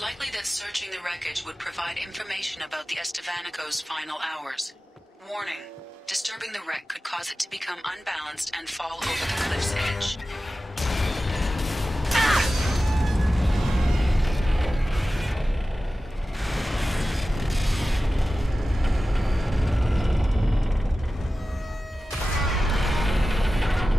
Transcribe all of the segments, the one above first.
likely that searching the wreckage would provide information about the Estevanico's final hours. Warning. Disturbing the wreck could cause it to become unbalanced and fall over the cliff's edge.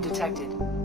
Detected.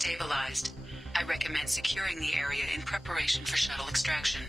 Stabilized. I recommend securing the area in preparation for shuttle extraction.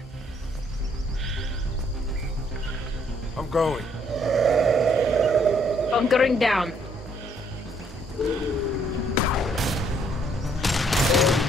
I'm going. Bunkering down.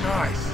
Nice.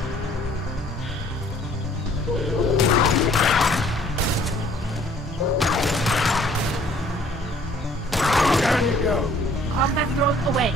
Down you go. Combat drone away.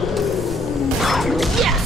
Yes!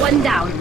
One down.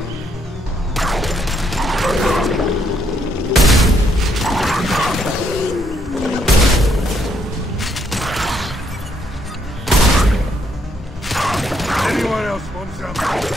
Anyone else want some?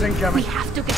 Hostiles We have to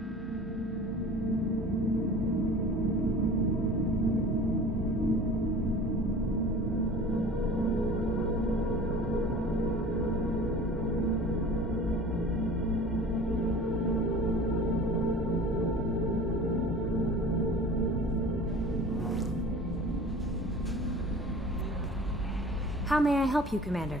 How may I help you, Commander?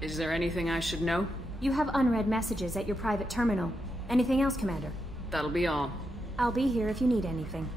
Is there anything I should know? You have unread messages at your private terminal. Anything else, Commander? That'll be all. I'll be here if you need anything.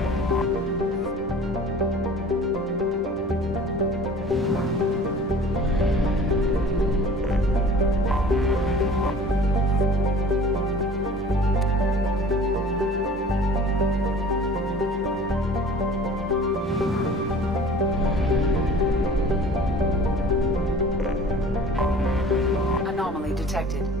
protected.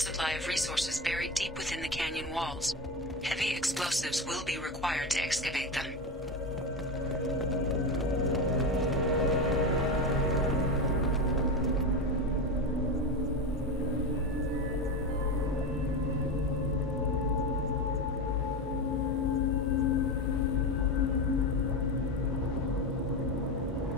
supply of resources buried deep within the canyon walls. Heavy explosives will be required to excavate them.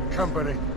company.